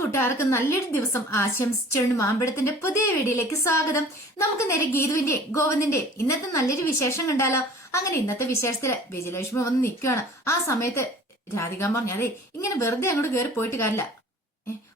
കൂട്ടുകാർക്ക് നല്ലൊരു ദിവസം ആശംസിച്ചുകൊണ്ട് മാമ്പഴത്തിന്റെ പുതിയ വീഡിയോയിലേക്ക് സ്വാഗതം. നമുക്ക് നേരെ ഗീതുവിന്റെ ഗോവിന്ദിന്റെ ഇന്നത്തെ നല്ലൊരു വിശേഷം കണ്ടാലോ? അങ്ങനെ ഇന്നത്തെ വിശേഷത്തിൽ വിജയലക്ഷ്മി വന്ന് നിൽക്കുകയാണ് ആ സമയത്ത് രാധിക പറഞ്ഞു അതെ ഇങ്ങനെ വെറുതെ അങ്ങോട്ട് കയറി പോയിട്ട് കാര്യമില്ല.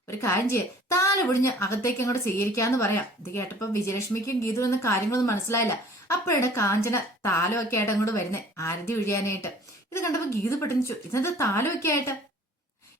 ഒരു കാര്യം ചെയ്യേ. താല പൊടിഞ്ഞ് അകത്തേക്ക് അങ്ങോട്ട് സ്വീകരിക്കാന്ന് പറയാം. ഇത് കേട്ടപ്പോ വിജയലക്ഷ്മിക്കും ഗീതുവിനും കാര്യങ്ങളൊന്നും മനസ്സിലായില്ല. അപ്പോഴാണ് കാഞ്ചന താലമൊക്കെ ആയിട്ട് അങ്ങോട്ട് വരുന്നത് ആരതി ഒഴിയാനായിട്ട് ഇത് കണ്ടപ്പോ ഗീതു പെട്ടെന്ന് ഇതെന്താ താലമൊക്കെ ആയിട്ട്?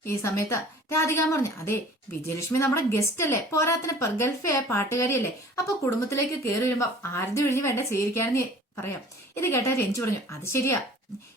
ഈ സമയത്ത് രാധിക പറഞ്ഞു അതെ വിജയലക്ഷ്മി നമ്മുടെ ഗസ്റ്റ് അല്ലേ? പോരാത്തിന് പ- ഗൾഫായ പാട്ടുകാരിയല്ലേ? അപ്പൊ കുടുംബത്തിലേക്ക് കയറി വരുമ്പോ ആരതി ഒഴിഞ്ഞ് വേണ്ട സ്വീകരിക്കാന്ന് പറയാം. ഇത് കേട്ട രഞ്ജു പറഞ്ഞു അത് ശരിയാ.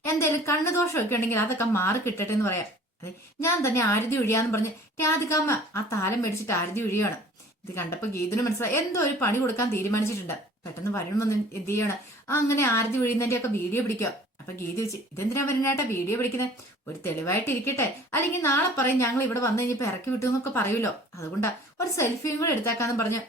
എന്തായാലും കണ്ണു ദോഷമൊക്കെ ഉണ്ടെങ്കിൽ അതൊക്കെ മാറി കിട്ടട്ടെ എന്ന് പറയാം. അതെ ഞാൻ തന്നെ ആരതി ഒഴിയാന്ന് പറഞ്ഞ് രാധികാമ്മ ആ താലം മേടിച്ചിട്ട് ആരതി ഒഴിയാണ് ഇത് കണ്ടപ്പോ ഗീതിന് മനസ്സിലായി എന്തോ ഒരു പണി കൊടുക്കാൻ തീരുമാനിച്ചിട്ടുണ്ട്. പെട്ടെന്ന് വരണമെന്ന് എന്ത് ചെയ്യാണ്? അങ്ങനെ ആരതി ഒഴിയുന്നതിന്റെ ഒക്കെ വീഡിയോ പിടിക്കുക. അപ്പൊ ഗീതി വെച്ച് ഇതെന്തിനാ വരണേട്ടാ വീഡിയോ പിടിക്കുന്നത് ഒരു തെളിവായിട്ട് ഇരിക്കട്ടെ അല്ലെങ്കിൽ നാളെ പറയും ഞങ്ങൾ ഇവിടെ വന്നു കഴിഞ്ഞപ്പോ ഇറക്കി വിട്ടു എന്നൊക്കെ പറയുമല്ലോ. അതുകൊണ്ടാ ഒരു സെൽഫിയും കൂടെ എടുത്താക്കാന്ന് പറഞ്ഞ്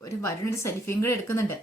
ഒരു വരുണൊരു സെൽഫിയും കൂടെ എടുക്കുന്നുണ്ട്.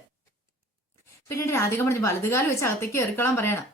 പിന്നീട് രാധിക പറഞ്ഞു വലതുകാലം വെച്ച് അകത്തേക്ക് കയറിക്കോളാൻ പറയണം.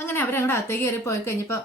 അങ്ങനെ അവരങ്ങോട്ട് അകത്തേക്ക് കയറി പോയി കഴിഞ്ഞപ്പോ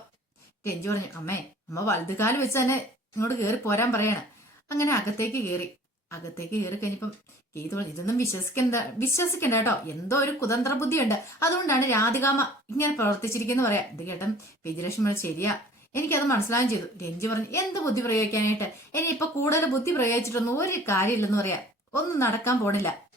രഞ്ജു പറഞ്ഞു അമ്മേ അമ്മ വലതുകാലം വെച്ച് തന്നെ ഇങ്ങോട്ട് കയറി പോരാൻ പറയണം. അങ്ങനെ അകത്തേക്ക് കയറി അകത്തേക്ക് കയറി കഴിഞ്ഞപ്പം ഗീത ഇതൊന്നും വിശ്വസിക്കണ്ട വിശ്വസിക്കണ്ട കേട്ടോ. എന്തോ ഒരു കുതന്ത്ര ബുദ്ധിയുണ്ട്. അതുകൊണ്ടാണ് രാധികാമ ഇങ്ങനെ പ്രവർത്തിച്ചിരിക്കുന്നു പറയാം. ഇത് കേട്ടൻ വിജയലക്ഷ്മി ശരിയാ. എനിക്കത് മനസ്സിലാകും ചെയ്തു. രഞ്ജു പറഞ്ഞു എന്ത് ബുദ്ധി പ്രയോഗിക്കാനായിട്ട്? ഇനി ഇപ്പൊ കൂടുതൽ ബുദ്ധി പ്രയോഗിച്ചിട്ടൊന്നും ഒരു കാര്യമില്ലെന്ന് പറയാ. ഒന്നും നടക്കാൻ പോണില്ല.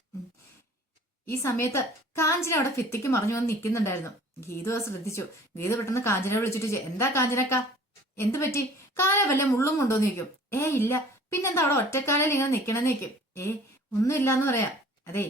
ഈ സമയത്ത് കാഞ്ചന അവിടെ ഫിത്തിക്ക് മറിഞ്ഞു വന്ന് നിൽക്കുന്നുണ്ടായിരുന്നു. ഗീതു ശ്രദ്ധിച്ചു. ഗീത പെട്ടെന്ന് കാഞ്ചന വിളിച്ചിട്ട് എന്താ കാഞ്ചനക്ക? എന്ത് പറ്റി? കാല വല്ല മുള്ളും കൊണ്ടോന്ന് ചോദിക്കും. ഏ ഇല്ല. പിന്നെന്താ അവിടെ ഒറ്റക്കാലിൽ ഇങ്ങനെ നിക്കണെന്ന് നിൽക്കും ഏ ഒന്നുമില്ല എന്ന് പറയാം. അതെ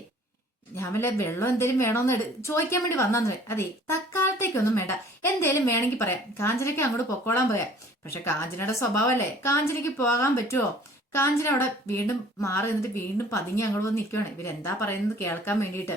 ഞാൻ വല്ല വെള്ളം എന്തേലും വേണോന്ന് ചോദിക്കാൻ വേണ്ടി വന്നാന്ന് പറയാം. അതെ തക്കാലത്തേക്കൊന്നും വേണ്ട. എന്തേലും വേണമെങ്കിൽ പറയാം. കാഞ്ചനയ്ക്ക് അങ്ങോട്ട് പൊക്കോളാൻ പറയാം. പക്ഷെ കാഞ്ചനയുടെ സ്വഭാവമല്ലേ? കാഞ്ചനയ്ക്ക് പോകാൻ പറ്റുമോ കാഞ്ചന അവിടെ വീണ്ടും മാറി നിന്നിട്ട് വീണ്ടും പതുങ്ങി അങ്ങോട്ട് വന്ന് നിൽക്കുവാണ് ഇവരെന്താ പറയുന്നത് കേൾക്കാൻ വേണ്ടിയിട്ട്.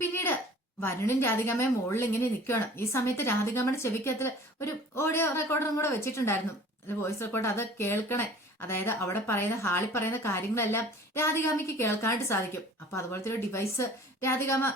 പിന്നീട് വരുണും രാധികാമ്മയും മുകളിൽ ഇങ്ങനെ നിൽക്കുവാണ് ഈ സമയത്ത് രാധികാമ്മയുടെ ചെവിക്കത്തിൽ ഒരു ഓഡിയോ റെക്കോർഡറും കൂടെ വെച്ചിട്ടുണ്ടായിരുന്നു. വോയിസ് റെക്കോർഡ് അത് കേൾക്കണേ. അതായത് അവിടെ പറയുന്ന ഹാളിൽ പറയുന്ന കാര്യങ്ങളെല്ലാം രാധികാമയ്ക്ക് കേൾക്കാനായിട്ട് സാധിക്കും. അപ്പൊ അതുപോലത്തെ ഒരു ഡിവൈസ് രാധികാമ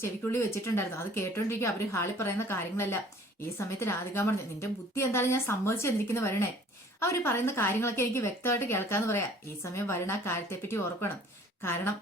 ചെവിക്കുള്ളി വെച്ചിട്ടുണ്ടായിരുന്നു. അത് കേട്ടോണ്ടിരിക്കും. അവർ ഹാളിൽ പറയുന്ന കാര്യങ്ങളെല്ലാം. ഈ സമയത്ത് രാധികാമ പറഞ്ഞു നിന്റെ ബുദ്ധി എന്താണ് ഞാൻ സമ്മതിച്ചു തന്നിരിക്കുന്ന വരണേ. അവർ പറയുന്ന കാര്യങ്ങളൊക്കെ എനിക്ക് വ്യക്തമായിട്ട് കേൾക്കാന്ന് പറയാം. ഈ സമയം വരണ ആ കാര്യത്തെപ്പറ്റി ഓർക്കണം. കാരണം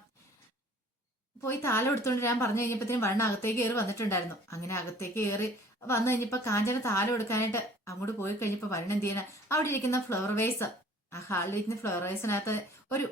പോയി താലം എടുത്തോണ്ട് ഞാൻ പറഞ്ഞു കഴിഞ്ഞപ്പോഴത്തേനും വണ്ണ അകത്തേക്ക് കയറി വന്നിട്ടുണ്ടായിരുന്നു. അങ്ങനെ അകത്തേക്ക് കയറി വന്നു കഴിഞ്ഞപ്പോ കാഞ്ചന താലം എടുക്കാനായിട്ട് അങ്ങോട്ട് പോയി കഴിഞ്ഞപ്പോ വരണം എന്ത് ചെയ്യണ? അവിടെ ഇരിക്കുന്ന ഫ്ലവർ വേസ് ആ ഹാളിൽ ഇരിക്കുന്ന ഫ്ലവർ വേസിനകത്ത് ഒരു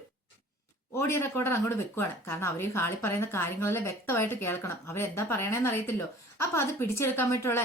ഓഡിയോ റെക്കോർഡർ അങ്ങോട്ട് വെക്കുവാണ്. കാരണം അവർ ഹാളിൽ പറയുന്ന കാര്യങ്ങളെല്ലാം വ്യക്തമായിട്ട് കേൾക്കണം. അവരെന്താ പറയണേന്ന് അറിയത്തില്ലോ. അപ്പൊ അത് പിടിച്ചെടുക്കാൻ വേണ്ടിയിട്ടുള്ള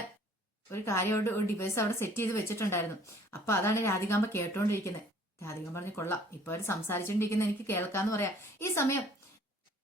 ഒരു കാര്യമായിട്ട് ഒരു ഡിവൈസ് അവിടെ സെറ്റ് ചെയ്ത് വെച്ചിട്ടുണ്ടായിരുന്നു. അപ്പൊ അതാണ് രാധികാമ്പ കേട്ടോണ്ടിരിക്കുന്നത് രാധികാമ്പ പറഞ്ഞു കൊള്ളാം. ഇപ്പൊ അവർ സംസാരിച്ചോണ്ടിരിക്കുന്ന. എനിക്ക് കേൾക്കാന്ന് പറയാം. ഈ സമയം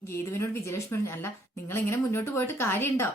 ഗീതുവിനോട് വിജയലക്ഷ്മി അല്ല നിങ്ങൾ ഇങ്ങനെ മുന്നോട്ട് പോയിട്ട് കാര്യമുണ്ടോ?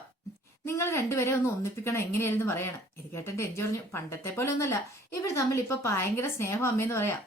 നിങ്ങൾ രണ്ടുപേരെ ഒന്ന് ഒന്നിപ്പിക്കണം എങ്ങനെയായിരുന്നു പറയണം? എനിക്കേട്ടന്റെ എഞ്ചു പറഞ്ഞു പണ്ടത്തെ പോലെ ഒന്നുമല്ല ഇവർ തമ്മിൽ ഇപ്പൊ ഭയങ്കര സ്നേഹം അമ്മയെന്ന് പറയാം.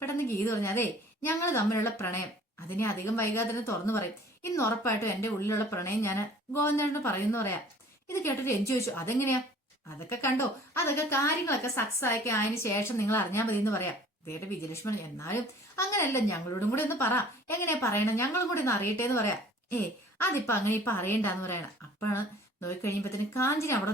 പെട്ടെന്ന് ഗീത പറഞ്ഞു അതെ ഞങ്ങൾ തമ്മിലുള്ള പ്രണയം. അതിനെ അധികം വൈകാതെ തന്നെ തുറന്നു പറയും. ഇന്ന് ഉറപ്പായിട്ടും എന്റെ ഉള്ളിലുള്ള പ്രണയം ഞാൻ ഗോവിന്ദനോട് പറയുന്നു പറയാം. ഇത് കേട്ടിട്ട് എഞ്ചു ചോദിച്ചു അതെങ്ങനെയാ? അതൊക്കെ കണ്ടോ? അതൊക്കെ കാര്യങ്ങളൊക്കെ സക്സസ് ആക്കി അതിന് ശേഷം നിങ്ങൾ അറിഞ്ഞാൽ മതി എന്ന് പറയാം. വേറെ വിജയലക്ഷ്മി എന്നാലും അങ്ങനെയല്ല ഞങ്ങളോടും കൂടെ ഒന്ന് പറ. എങ്ങനെയാ പറയണം? ഞങ്ങളും കൂടി ഒന്ന് അറിയട്ടെ എന്ന് പറയാം. ഏ അതിപ്പോ അങ്ങനെ ഇപ്പൊ അറിയണ്ടെന്ന് പറയണം. അപ്പോഴാണ് നോക്കിക്കഴിയുമ്പോഴത്തേന് കാഞ്ചിനെ അവിടെ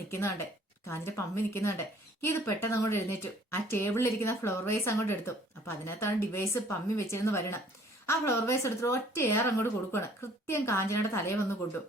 നിൽക്കുന്നുണ്ട് കാഞ്ചിനെ പമ്മി നിൽക്കുന്നുണ്ട് ഇത് പെട്ടെന്ന് അങ്ങോട്ട് എഴുന്നേറ്റു. ആ ടേബിളിൽ ഇരിക്കുന്ന ഫ്ലവർ വൈസ് അങ്ങോട്ട് എടുത്തു. അപ്പൊ അതിനകത്താണ് ഡിവൈസ് പമ്മി വെച്ചിരുന്ന് വരണം ആ ഫ്ലവർ വൈസ് എടുത്തിട്ട് ഒറ്റ എയർ അങ്ങോട്ട് കൊടുക്കണം കൃത്യം കാഞ്ചനയുടെ തലയെ വന്ന് കൊണ്ടു.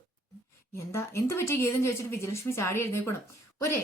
എന്താ? എന്ത് പറ്റി ഗീതം ചോദിച്ചിട്ട് വിജയലക്ഷ്മി ചാടി എഴുന്നേക്കണം ഒരേ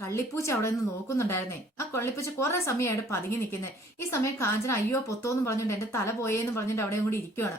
കള്ളിപ്പൂച്ച അവിടെ നിന്ന് നോക്കുന്നുണ്ടായിരുന്നേ. ആ കള്ളിപ്പൂച്ച കുറെ സമയമായിട്ട് പതുങ്ങി നിൽക്കുന്നത് ഈ സമയം കാഞ്ചന അയ്യോ പൊത്തോന്നും പറഞ്ഞുകൊണ്ട് എന്റെ തല പോയെന്ന് പറഞ്ഞിട്ട് അവിടെയും കൂടി ഇരിക്കുവാണ്.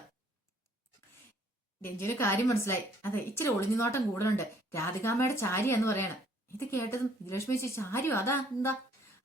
രഞ്ജുവിന് കാര്യം മനസ്സിലായി. അതെ ഇച്ചിരി ഒളിഞ്ഞു നോട്ടം കൂടുതലുണ്ട്. രാധികാമ്മയുടെ ചാരി എന്ന് പറയണം. ഇത് കേട്ടതും വിജയലക്ഷ്മി ചോദിച്ചു ചാരിയോ? അതാ എന്താ?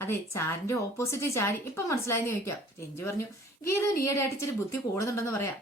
അതെ ചാരിന്റെ ഓപ്പോസിറ്റ് ചാരി. ഇപ്പൊ മനസ്സിലായെന്ന് ചോദിക്കാം. രഞ്ജു പറഞ്ഞു ഗീതുവിന് ഈയിടെയായിട്ട് ഇച്ചിരി ബുദ്ധി കൂടുന്നുണ്ടെന്ന് പറയാം.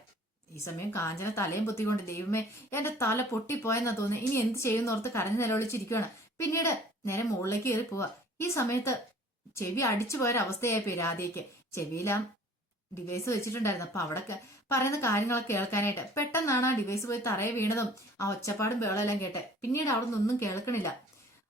ഈ സമയം കാഞ്ചന തലയും പൊത്തിക്കൊണ്ട് ദൈവമേ എന്റെ തല പൊട്ടിപ്പോയെന്നാ തോന്നുന്നു. ഇനി എന്ത് ചെയ്യുന്നോർത്ത് കരഞ്ഞു നിലവിളിച്ചിരിക്കുകയാണ് പിന്നീട് നേരെ മുകളിലേക്ക് കയറി പോവാ. ഈ സമയത്ത് ചെവി അടിച്ചു പോയൊരവസ്ഥയായിപ്പോയി രാധയ്ക്ക്. ചെവിയിലാം ഡിവൈസ് വെച്ചിട്ടുണ്ടായിരുന്നു. അപ്പൊ അവിടെ പറയുന്ന കാര്യങ്ങളൊക്കെ കേൾക്കാനായിട്ട് പെട്ടെന്നാണ് ആ ഡിവൈസ് പോയി തറയെ വീണതും ആ ഒച്ചപ്പാടും ബേളെല്ലാം കേട്ടെ. പിന്നീട് അവിടെ നിന്നൊന്നും കേൾക്കണില്ല.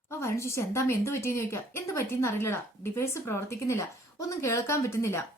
അപ്പൊ വരുൺ ചോദിച്ചു എന്താ എന്ത് പറ്റിയെന്ന് ചോദിക്കാം? എന്ത് പറ്റിയെന്ന് അറിയില്ലടാ. ഡിവൈസ് പ്രവർത്തിക്കുന്നില്ല. ഒന്നും കേൾക്കാൻ പറ്റുന്നില്ല.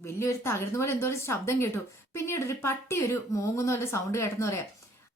വലിയൊരു തകരുന്ന പോലെ എന്തോ ഒരു ശബ്ദം കേട്ടു. പിന്നീട് ഒരു പട്ടി ഒരു മോങ്ങുന്ന പോലെ സൗണ്ട് കേട്ടെന്ന് പറയാം.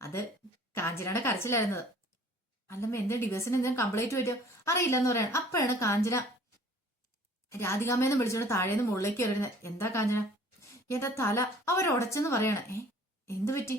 അത് കാഞ്ചനയുടെ കരച്ചിലായിരുന്നത്. അല്ലമ്മ എന്റെ ഡിവൈസിന് എന്തെങ്കിലും കംപ്ലൈന്റ് പറ്റുമോ അറിയില്ലെന്ന് പറയാണ്. അപ്പോഴാണ് കാഞ്ചന രാധികാമ്മയെന്ന് വിളിച്ചോണ്ട് താഴേന്ന് മുകളിലേക്ക് വരുന്നത് എന്താ കാഞ്ചന? എന്റെ തല അവരുടച്ചെന്ന് പറയണ. ഏ എന്ത് പറ്റി?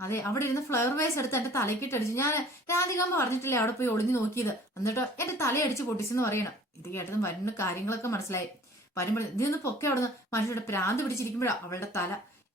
അതെ അവിടെ ഇരുന്ന് ഫ്ലവർ വേസ് എടുത്ത് എന്റെ തലക്കിട്ട് അടിച്ചു. ഞാൻ രാധികാമ്മ പറഞ്ഞിട്ടില്ലേ അവിടെ പോയി ഒളിഞ്ഞു നോക്കിയത്? എന്നിട്ട് എന്റെ തല അടിച്ച് പൊട്ടിച്ചെന്ന് പറയണം. ഇത് കേട്ടതും വരുന്ന കാര്യങ്ങളൊക്കെ മനസ്സിലായി. വരുമ്പോൾ ഇതിന്ന് പൊക്കെ അവിടെ നിന്ന് മനുഷ്യരുടെ പ്രാന്ത് പിടിച്ചിരിക്കുമ്പോഴാണ് അവളുടെ തല.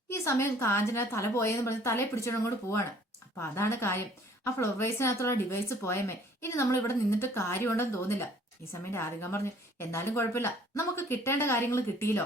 ഈ സമയം കാഞ്ചന തല പോയെന്ന് പറഞ്ഞ് തലയെ പിടിച്ചോണ്ട് അങ്ങോട്ട് പോവാണ്. അപ്പൊ അതാണ് കാര്യം. ആ ഫ്ലവർ വേസിനകത്തുള്ള ഡിവൈസ് പോയമേ. ഇനി നമ്മൾ ഇവിടെ നിന്നിട്ട് കാര്യമുണ്ടെന്ന് തോന്നില്ല. ഈ സമയം രാധിക പറഞ്ഞു എന്നാലും കുഴപ്പമില്ല. നമുക്ക് കിട്ടേണ്ട കാര്യങ്ങൾ കിട്ടിയില്ലോ.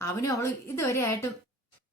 അവനും അവൾ ഇതുവരെ ആയിട്ടും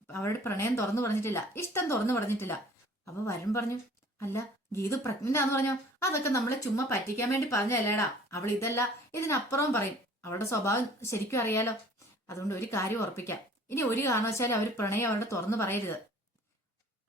അവളുടെ പ്രണയം തുറന്നു പറഞ്ഞിട്ടില്ല ഇഷ്ടം തുറന്നു പറഞ്ഞിട്ടില്ല. അപ്പൊ വരൻ പറഞ്ഞു അല്ല ഗീതു പ്രഗ്നന്റ് ആന്ന് പറഞ്ഞോ? അതൊക്കെ നമ്മളെ ചുമ്മാ പറ്റിക്കാൻ വേണ്ടി പറഞ്ഞല്ലേടാ അവൾ ഇതല്ല ഇതിനപ്പുറം പറയും. അവളുടെ സ്വഭാവം ശരിക്കും അറിയാലോ? അതുകൊണ്ട് ഒരു കാര്യം ഉറപ്പിക്കാം. ഇനി ഒരു കാരണവശാലും അവർ പ്രണയം അവളുടെ തുറന്നു പറയരുത്.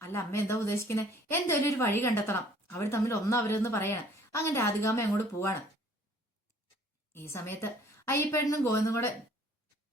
അല്ല അമ്മ എന്താ ഉദ്ദേശിക്കുന്നത് എന്തേലും ഒരു വഴി കണ്ടെത്തണം. അവർ തമ്മിൽ ഒന്നും അവരൊന്ന് പറയണം. അങ്ങനെ രാധികാമ്മ അങ്ങോട്ട് പോവാണ്. ഈ സമയത്ത് അയ്യപ്പേടനും ഗോവിന്ദും കൂടെ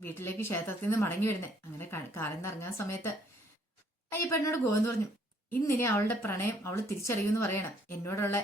വീട്ടിലേക്ക് ക്ഷേത്രത്തിൽ നിന്ന് മടങ്ങി വരുന്നത് അങ്ങനെ നിന്ന് ഇറങ്ങുന്ന സമയത്ത് അയ്യപ്പനോട് ഗോവിന്ദ് പറഞ്ഞു ഇന്നിനി അവളുടെ പ്രണയം അവൾ തിരിച്ചറിയുമെന്ന് പറയണം. എന്നോടുള്ള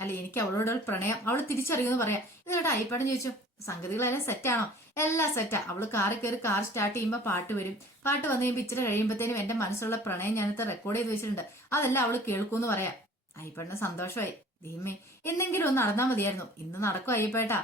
അല്ല എനിക്ക് അവളോടുള്ള പ്രണയം അവൾ തിരിച്ചറിയുമെന്ന് പറയാം. എന്നിട്ട് അയ്യപ്പടം ചോദിച്ചു സംഗതികളെല്ലാം സെറ്റാണോ എല്ലാം സെറ്റാ അവൾ കാറിൽ കയറി കാർ സ്റ്റാർട്ട് ചെയ്യുമ്പോൾ പാട്ട് വരും. പാട്ട് വന്നു കഴിയുമ്പോൾ ഇച്ചിരി കഴിയുമ്പോഴത്തേനും എന്റെ മനസ്സിലുള്ള പ്രണയം ഞാനത്തെ റെക്കോർഡ് ചെയ്ത് വെച്ചിട്ടുണ്ട്. അതെല്ലാം അവൾ കേൾക്കൂന്ന് പറയാം. അയ്യപ്പേട്ടന് സന്തോഷമായി. ദീമേ എന്തെങ്കിലും ഒന്ന് നടന്നാൽ മതിയായിരുന്നു. ഇന്ന് നടക്കും അയ്യപ്പേട്ടാ.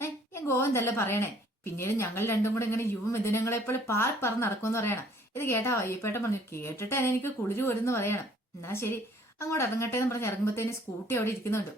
ഏഹ് ഞാൻ ഗോവിന്ദല്ല പറയണേ? പിന്നീട് ഞങ്ങൾ രണ്ടും കൂടെ ഇങ്ങനെ യുവമിഥുനങ്ങളെ പോലെ പാർ പറ നടക്കുമെന്ന് പറയണം. ഇത് കേട്ടാ വയ്യപ്പേട്ട പറഞ്ഞു കേട്ടിട്ട് എനിക്ക് കുളിര് വരുമെന്ന് പറയണം. എന്നാ ശരി. അങ്ങോട്ട് ഇറങ്ങട്ടെ എന്ന് പറഞ്ഞ് ഇറങ്ങുമ്പോഴത്തേന് സ്കൂട്ടി അവിടെ ഇരിക്കുന്നുണ്ട്.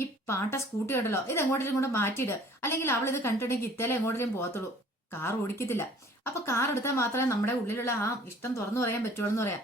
ഈ പാട്ട സ്കൂട്ടി ഉണ്ടല്ലോ ഇത് എങ്ങോട്ടും കൊണ്ട് മാറ്റിയിട്. അല്ലെങ്കിൽ അവൾ ഇത് കണ്ടിട്ടുണ്ടെങ്കിൽ ഇത്തേലെ എങ്ങോട്ടേലും പോകത്തുള്ളൂ. കാർ ഓടിക്കത്തില്ല. അപ്പൊ കാർ എടുത്താൽ മാത്രമേ നമ്മുടെ ഉള്ളിലുള്ള ആ ഇഷ്ടം തുറന്നു പറയാൻ പറ്റുള്ളൂ എന്ന് പറയാം.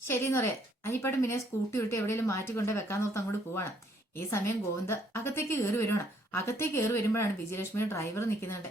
ശരി എന്ന് പറയാം. അയ്യപ്പേട്ടൻ പിന്നെ സ്കൂട്ടി വിട്ട് എവിടെയെങ്കിലും മാറ്റിക്കൊണ്ട് വെക്കാൻ നോക്കാം അങ്ങോട്ട് പോവാണ്. ഈ സമയം ഗോവിന്ദ് അകത്തേക്ക് കയറി വരുവാണ്. അകത്തേക്ക് കയറി വരുമ്പോഴാണ് വിജയലക്ഷ്മിയുടെ ഡ്രൈവർ നിൽക്കുന്നുണ്ട്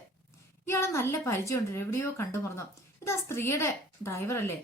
ഇയാളെ നല്ല പരിചയമുണ്ട് എവിടെയോ കണ്ടുമറന്നോ ഇത് ആ സ്ത്രീയുടെ ഡ്രൈവർ അല്ലേ?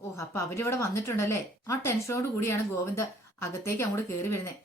ഓ അപ്പൊ അവരിവിടെ വന്നിട്ടുണ്ടല്ലേ? ആ ടെൻഷനോട് കൂടിയാണ് ഗോവിന്ദ് അകത്തേക്ക് അങ്ങോട്ട് കയറി വരുന്നത്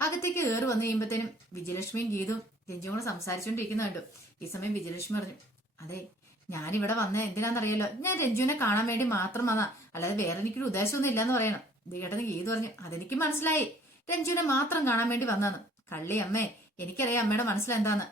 അകത്തേക്ക് കയറി വന്നു കഴിയുമ്പോഴത്തേനും വിജയലക്ഷ്മിയും ഗീതും രഞ്ജിയും കൂടെ സംസാരിച്ചുകൊണ്ടിരിക്കുന്നുണ്ട് ഈ സമയം വിജയലക്ഷ്മി പറഞ്ഞു അതെ ഞാനിവിടെ വന്ന എന്തിനാണെന്നറിയാലോ? ഞാൻ രഞ്ജുവിനെ കാണാൻ വേണ്ടി മാത്രം വന്നാ അല്ലാതെ വേറെ എനിക്കൊരു ഉദ്ദേശമൊന്നും ഇല്ലെന്ന് പറയണം. ഗീത് ഗീതു പറഞ്ഞു അതെനിക്ക് മനസ്സിലായി. രഞ്ജുവിനെ മാത്രം കാണാൻ വേണ്ടി വന്നാണ് കള്ളി അമ്മേ എനിക്കറിയാം അമ്മയുടെ മനസ്സിലെന്താന്ന്.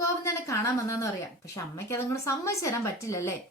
ഗോവിന്ദനെ കാണാൻ വന്നാന്ന് പറയാം. പക്ഷെ അമ്മയ്ക്ക് അതും കൂടെ സമ്മതിച്ചു തരാൻ പറ്റില്ലല്ലേ?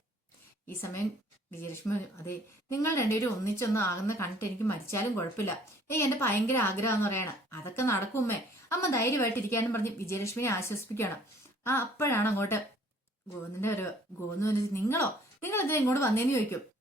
ഈ സമയം വിജയലക്ഷ്മി അതെ നിങ്ങൾ രണ്ടുപേരും ഒന്നിച്ചൊന്നും ആകുന്ന കണ്ടിട്ട് എനിക്ക് മരിച്ചാലും കുഴപ്പമില്ല. ഏയ് എന്റെ ഭയങ്കര ആഗ്രഹം പറയണം. അതൊക്കെ നടക്കുമ്മേ അമ്മ ധൈര്യമായിട്ട് ഇരിക്കാനും പറഞ്ഞ് വിജയലക്ഷ്മിയെ ആശ്വസിപ്പിക്കുകയാണ്. ആ അപ്പോഴാണ് അങ്ങോട്ട് ഗോവിന്ദന്റെ ഒരു ഗോവിന്ദ് നിങ്ങളോ? നിങ്ങൾ എന്തിനാ ഇങ്ങോട്ട് വന്നേന്ന് ചോദിക്കും?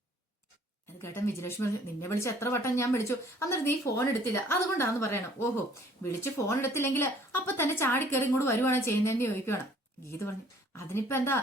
അത് കേട്ടൻ വിജയലക്ഷ്മി നിന്നെ വിളിച്ച് എത്ര വട്ടം ഞാൻ വിളിച്ചു? അന്നേരം നീ ഫോൺ എടുത്തില്ല. അതുകൊണ്ടാന്ന് പറയണം. ഓഹോ വിളിച്ച് ഫോൺ എടുത്തില്ലെങ്കിൽ അപ്പൊ തന്നെ ചാടിക്കയറി ഇങ്ങോട്ട് വരുവാണോ ചെയ്യുന്നതെന്ന് ചോദിക്കുവാണ്. ഗീത പറഞ്ഞു അതിനിപ്പോ എന്താ?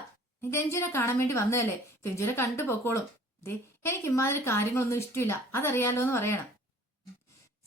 നീ രഞ്ജുനെ കാണാൻ വേണ്ടി വന്നതല്ലേ? രഞ്ജുനെ കണ്ടു പൊക്കോളും. ദേ എനിക്ക് ഇമാതിരി കാര്യങ്ങളൊന്നും ഇഷ്ടമില്ല. അതറിയാലോ എന്ന് പറയണം.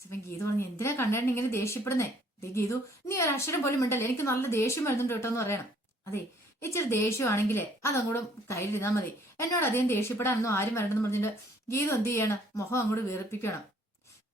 ഇപ്പം ഗീത പറഞ്ഞു എന്തിനാ കണ്ടേണ്ട ഇങ്ങനെ ദേഷ്യപ്പെടുന്നേ? ദേ ഗീതു നീ ഒരു അക്ഷരം പോലും ഉണ്ടല്ലേ എനിക്ക് നല്ല ദേഷ്യം വരുന്നുണ്ട് കേട്ടോ എന്ന് പറയണം. അതെ ഇച്ചിരി ദേഷ്യമാണെങ്കിൽ അതങ്ങോട്ടും കയ്യിലിരുന്നാൽ മതി. എന്നോട് അധികം ദേഷ്യപ്പെടാനൊന്നും ആരും വരണമെന്ന് പറഞ്ഞിട്ട് ഗീതു എന്ത് ചെയ്യണം? മുഖം അങ്ങോട്ട് വീർപ്പിക്കണം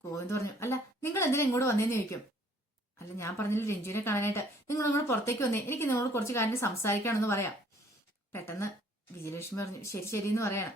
ഗോവിന്ദ് പറഞ്ഞു അല്ല നിങ്ങൾ എന്തിനാ ഇങ്ങോട്ട് വന്നേന്ന് ചോദിക്കും? അല്ല ഞാൻ പറഞ്ഞില്ല രഞ്ജുവിനെ കാണാനായിട്ട്. നിങ്ങൾ ഇങ്ങോട്ട് പുറത്തേക്ക് വന്നേ. എനിക്ക് നിങ്ങളോട് കുറച്ച് കാര്യം സംസാരിക്കണമെന്ന് പറയാം. പെട്ടെന്ന് വിജയലക്ഷ്മി പറഞ്ഞു ശരി ശരി എന്ന് പറയണം.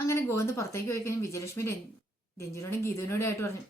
അങ്ങനെ ഗോവിന്ദ് പുറത്തേക്ക് പോയി കഴിഞ്ഞാൽ വിജയലക്ഷ്മി രഞ്ജ- രഞ്ജുവിനോടും ഗീതുവിനോടും ആയിട്ട് പറഞ്ഞു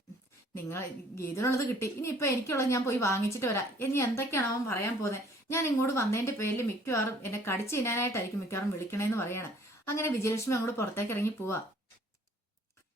നിങ്ങൾ ഗീതനുള്ളത് കിട്ടി. ഇനി ഇപ്പൊ എനിക്കുള്ളത് ഞാൻ പോയി വാങ്ങിച്ചിട്ട് വരാം. ഇനി എന്തൊക്കെയാണ് അവൻ പറയാൻ പോകുന്നത് ഞാൻ ഇങ്ങോട്ട് വന്നതിന്റെ പേരിൽ മിക്കവാറും എന്നെ കടിച്ചു തിന്നാനായിട്ടായിരിക്കും മിക്കവാറും വിളിക്കണേന്ന് പറയാണ്. അങ്ങനെ വിജയലക്ഷ്മി അങ്ങോട്ട് പുറത്തേക്ക് ഇറങ്ങി പോവാ.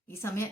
ഈ സമയം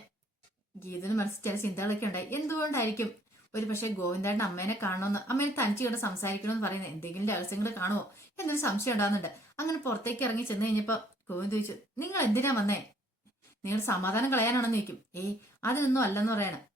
ഗീതന് മനസ്സിൽ ചില ചിന്തകളൊക്കെ ഉണ്ടായി. എന്തുകൊണ്ടായിരിക്കും? ഒരു പക്ഷേ ഗോവിന്ദായിട്ട് അമ്മേനെ കാണണമെന്ന് അമ്മേനെ തനിച്ച് കണ്ട് സംസാരിക്കണമെന്ന് പറയുന്നത് എന്തെങ്കിലും രഹസ്യങ്ങൾ കാണുമോ എന്നൊരു സംശയം ഉണ്ടാകുന്നുണ്ട് അങ്ങനെ പുറത്തേക്ക് ഇറങ്ങി ചെന്ന് കഴിഞ്ഞപ്പോ ഗോവിന്ദ് ചോദിച്ചു നിങ്ങൾ എന്തിനാ വന്നേ? നിങ്ങൾ സമാധാനം കളയാനാണെന്ന് ചോദിക്കും. ഏയ് അതിനൊന്നും അല്ലെന്ന് പറയണം.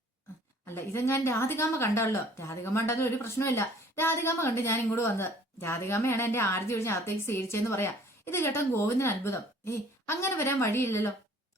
അല്ല ഇതെങ്ങാൻ രാധികാമ്മ കണ്ടല്ലോ രാധികാമ്മ ഉണ്ടെന്ന് ഒരു പ്രശ്നമില്ല രാധികാമ്മ കണ്ട് ഞാൻ ഇങ്ങോട്ട് വന്നത്. രാധികാമ്മയാണ് എന്റെ ആരതി ഒഴിഞ്ഞ് അകത്തേക്ക് സ്വീകരിച്ചതെന്ന് പറയാം. ഇത് കേട്ടോ ഗോവിന്ദൻ അത്ഭുതം. ഏയ് അങ്ങനെ വരാൻ വഴിയില്ലല്ലോ.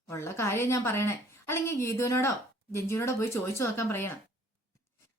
ഉള്ള കാര്യം ഞാൻ പറയണേ. അല്ലെങ്കിൽ ഗീതുവിനോടോ ജഞ്ജുവിനോടോ പോയി ചോദിച്ചു നോക്കാൻ പറയണം.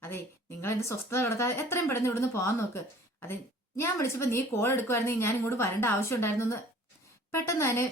അതെ നിങ്ങൾ എന്റെ സ്വസ്ഥത കിടത്താതെ എത്രയും പെട്ടെന്ന് ഇവിടുന്ന് പോകാൻ നോക്ക്. അതെ ഞാൻ വിളിച്ചപ്പോ നീ കോൾ എടുക്കുമായിരുന്നെങ്കിൽ ഞാൻ ഇങ്ങോട്ട് വരേണ്ട ആവശ്യം ഉണ്ടായിരുന്നു എന്ന് പെട്ടെന്ന് തന്നെ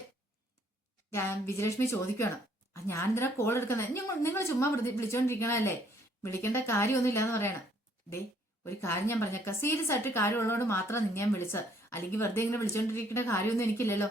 വിജയലക്ഷ്മി ചോദിക്കുകയാണ് "ആ, ഞാൻ എന്തിനാ കോൾ എടുക്കുന്നത്. ഞങ്ങൾ നിങ്ങൾ ചുമ്മാ വിളി- വിളിച്ചോണ്ടിരിക്കണല്ലേ വിളിക്കേണ്ട കാര്യമൊന്നുമില്ല എന്ന് പറയണം. ദേ ഒരു കാര്യം ഞാൻ പറഞ്ഞേക്കാം. സീരിയസ് ആയിട്ട് കാര്യമുള്ളതുകൊണ്ട് മാത്രം നിന്നെ ഞാൻ വിളിച്ചത്. അല്ലെങ്കിൽ വെറുതെ ഇങ്ങനെ വിളിച്ചോണ്ടിരിക്കേണ്ട കാര്യമൊന്നും എനിക്കില്ലല്ലോ.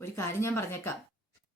ഒരു കാര്യം ഞാൻ പറഞ്ഞേക്കാം.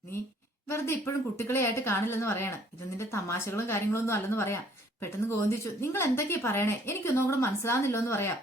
നീ വെറുതെ ഇപ്പോഴും കുട്ടികളെയായിട്ട് കാണില്ലെന്ന് പറയണം. ഇത് നിന്റെ തമാശകളും കാര്യങ്ങളൊന്നും അല്ലെന്ന് പറയാം. പെട്ടെന്ന് ഗോന്തിച്ചു നിങ്ങൾ എന്തൊക്കെയാ പറയണേ? എനിക്കൊന്നും കൂടെ മനസ്സിലാവുന്നില്ല എന്ന് പറയാം.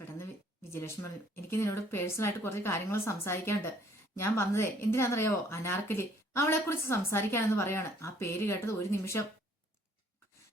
പെട്ടെന്ന് വിജയലക്ഷ്മി എനിക്ക് നിന്നോട് പേഴ്സണലായിട്ട് കുറച്ച് കാര്യങ്ങൾ സംസാരിക്കാനുണ്ട്. ഞാൻ വന്നതേ എന്തിനാണെന്നറിയാവോ? അനാർക്കലി അവളെ കുറിച്ച് സംസാരിക്കാനെന്ന് പറയാണ്. ആ പേര് കേട്ടത് ഒരു നിമിഷം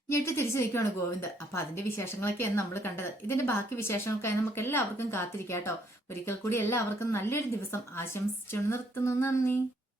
ഞെട്ടി തിരിച്ചു നിൽക്കുകയാണ് ഗോവിന്ദ് അപ്പൊ അതിന്റെ വിശേഷങ്ങളൊക്കെയാണ് നമ്മൾ കണ്ടത്. ഇതിന്റെ ബാക്കി വിശേഷങ്ങൾക്കായി നമുക്ക് എല്ലാവർക്കും കാത്തിരിക്കാം കേട്ടോ. ഒരിക്കൽ കൂടി എല്ലാവർക്കും നല്ലൊരു ദിവസം ആശംസിച്ചു നിർത്തുന്നു. നന്ദി.